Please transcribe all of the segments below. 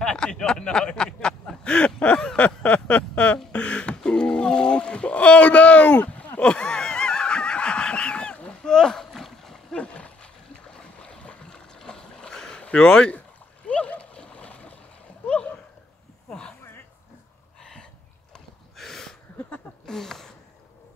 I did not know. Ooh. Oh no! you alright?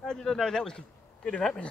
How did I know that was going to happen?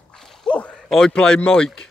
I play Mike.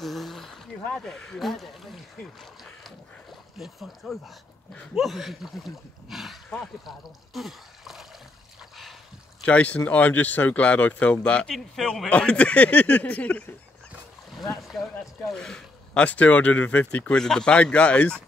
You had it, you had it, and then you then fucked over. Parker paddle. Jason, I'm just so glad I filmed that. You didn't film it. I did. That's go. That's going. That's 250 quid in the bank, that is.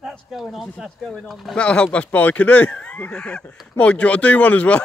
That's going on. That's going on. The That'll help us buy a canoe. Mike, do you want to do one as well?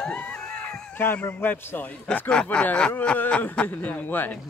Cameron website. It's good for you. When?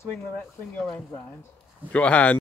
Swing swing your end round. Do you want a hand?